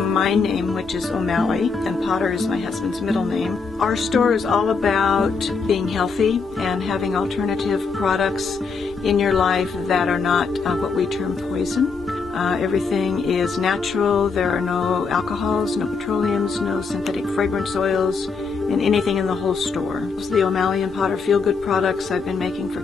my name, which is O'Malley, and Potter is my husband's middle name. Our store is all about being healthy and having alternative products in your life that are not uh, what we term poison. Uh, everything is natural. There are no alcohols, no petroleums, no synthetic fragrance oils, and anything in the whole store. The O'Malley and Potter Feel Good products I've been making for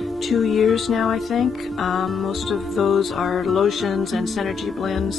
22 years now, I think. Um, most of those are lotions and Synergy blends,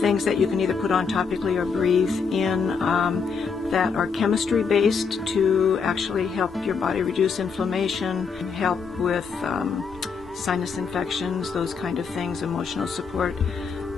things that you can either put on topically or breathe in um, that are chemistry based to actually help your body reduce inflammation, help with um, sinus infections, those kind of things, emotional support.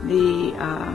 The uh,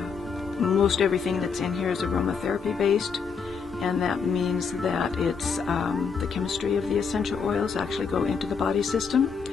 most everything that's in here is aromatherapy based, and that means that it's um, the chemistry of the essential oils actually go into the body system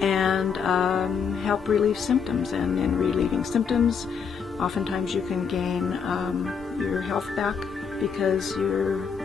and um, help relieve symptoms. And in relieving symptoms, oftentimes you can gain um, your health back because you're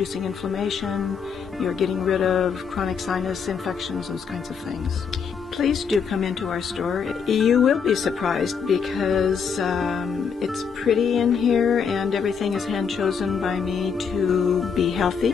reducing inflammation, you're getting rid of chronic sinus infections, those kinds of things. Please do come into our store. You will be surprised because um, it's pretty in here and everything is hand chosen by me to be healthy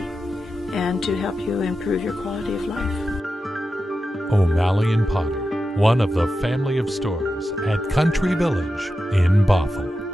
and to help you improve your quality of life. O'Malley and Potter, one of the family of stores at Country Village in Bothell.